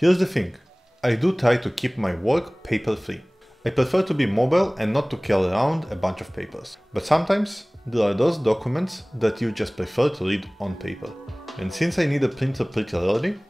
Here's the thing, I do try to keep my work paper free. I prefer to be mobile and not to carry around a bunch of papers. But sometimes there are those documents that you just prefer to read on paper. And since I need a printer pretty early,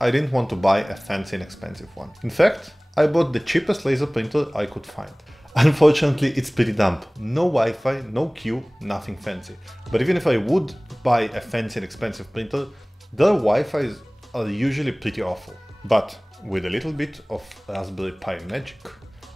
I didn't want to buy a fancy and expensive one. In fact, I bought the cheapest laser printer I could find. Unfortunately, it's pretty dumb. No Wi-Fi, no queue, nothing fancy. But even if I would buy a fancy and expensive printer, their Wi-Fi are usually pretty awful. But with a little bit of Raspberry Pi magic,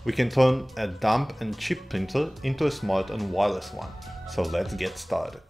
we can turn a dumb and cheap printer into a smart and wireless one. So let's get started.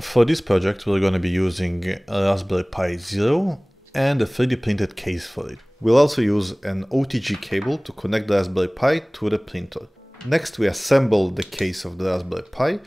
For this project, we're going to be using a Raspberry Pi Zero and a 3D printed case for it. We'll also use an OTG cable to connect the Raspberry Pi to the printer. Next, we assemble the case of the Raspberry Pi.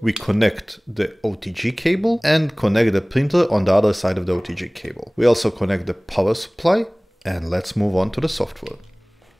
We connect the OTG cable and connect the printer on the other side of the OTG cable. We also connect the power supply and let's move on to the software.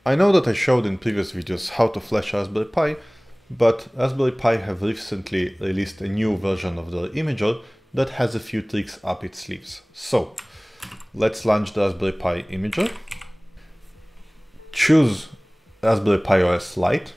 I know that I showed in previous videos how to flash Raspberry Pi, but Raspberry Pi have recently released a new version of their imager that has a few tricks up its sleeves. So let's launch the Raspberry Pi imager. Choose Raspberry Pi OS Lite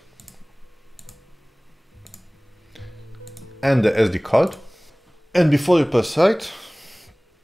and the SD card. And before you press write,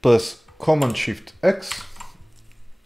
press Command Shift X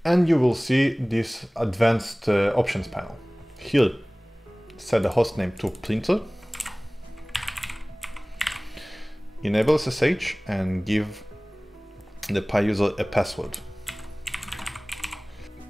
and you will see this advanced uh, options panel. Here, set the hostname to printer, enable SSH and give the Pi user a password.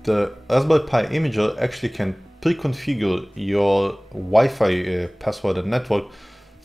The Raspberry Pi imager actually can pre-configure your Wi-Fi uh, password and network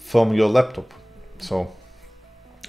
from your laptop. So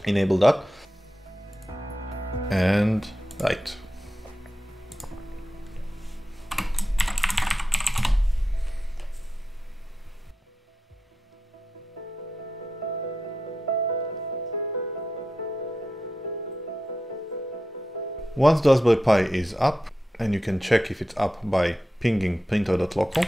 enable that and write. Once the Raspberry Pi is up, and you can check if it's up by pinging printer.local.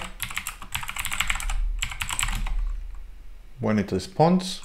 When it responds,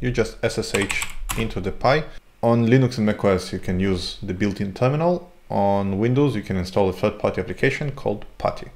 you just SSH into the Pi. On Linux and macOS, you can use the built-in terminal. On Windows, you can install a third-party application called PuTTY.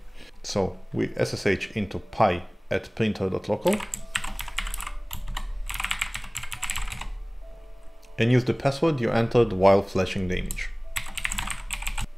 So we SSH into Pi at printer.local and use the password you entered while flashing the image.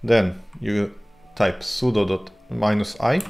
Then you type sudo minus i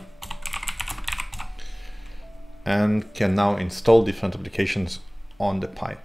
and can now install different applications on the Pi.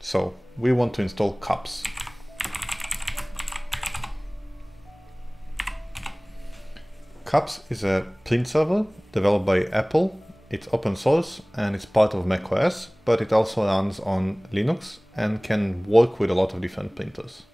So we want to install CUPS. CUPS is a print server developed by Apple. It's open source and it's part of macOS, but it also runs on Linux and can work with a lot of different printers.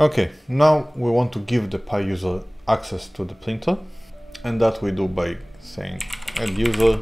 Okay, now we want to give the Pi user access to the printer and that we do by saying add user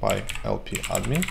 by LP admin.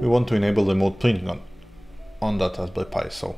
We want to enable remote printing on, on that Raspberry Pi, so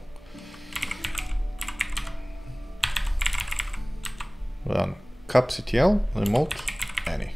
run cupsctl remote any.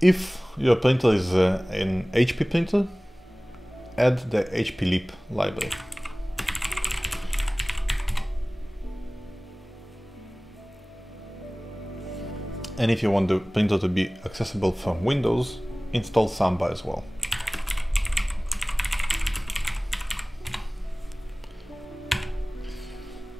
If your printer is uh, an HP printer, add the HPLIP library. And if you want the printer to be accessible from Windows, install Samba as well.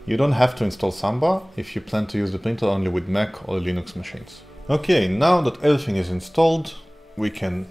You don't have to install Samba if you plan to use the printer only with Mac or Linux machines. Okay, now that everything is installed, we can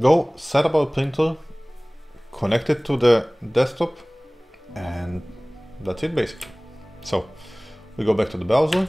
go set up our printer, connect it to the desktop, and that's it basically. So we go back to the browser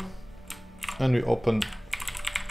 and we open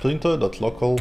printer.local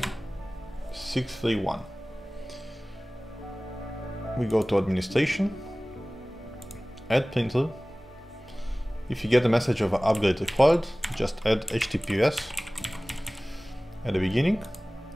631. We go to administration, add printer. If you get a message of upgrade required, just add HTTPS at the beginning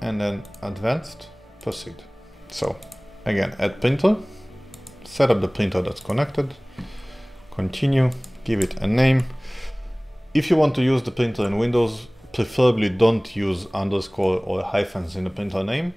and then advanced proceed. So again, add printer, set up the printer that's connected, continue, give it a name. If you want to use the printer in Windows, preferably don't use underscore or hyphens in the printer name.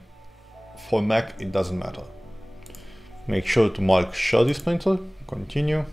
For Mac, it doesn't matter. Make sure to mark this printer, continue,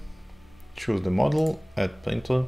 choose the model, add printer,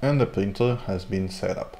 and the printer has been set up.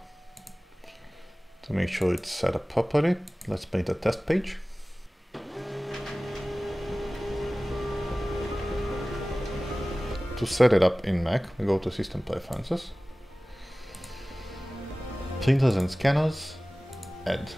To make sure it's set up properly, let's print a test page. To set it up in Mac, we go to System Preferences, Printers and Scanners, Add.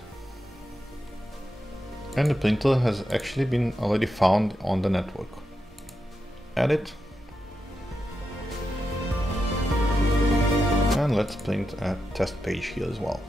And the printer has actually been already found on the network. Add it. And let's print a test page here as well.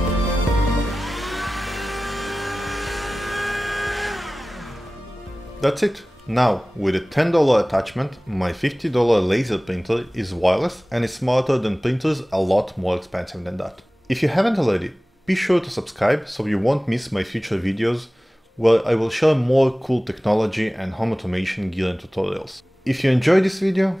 That's it. Now, with a $10 attachment, my $50 laser printer is wireless and is smarter than printers a lot more expensive than that. If you haven't already, be sure to subscribe so you won't miss my future videos where I will share more cool technology and home automation gear and tutorials. If you enjoyed this video,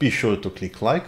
be sure to click like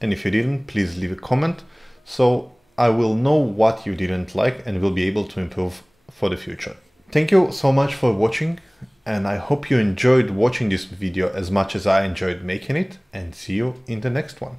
and if you didn't, please leave a comment so I will know what you didn't like and will be able to improve for the future. Thank you so much for watching and I hope you enjoyed watching this video as much as I enjoyed making it and see you in the next one.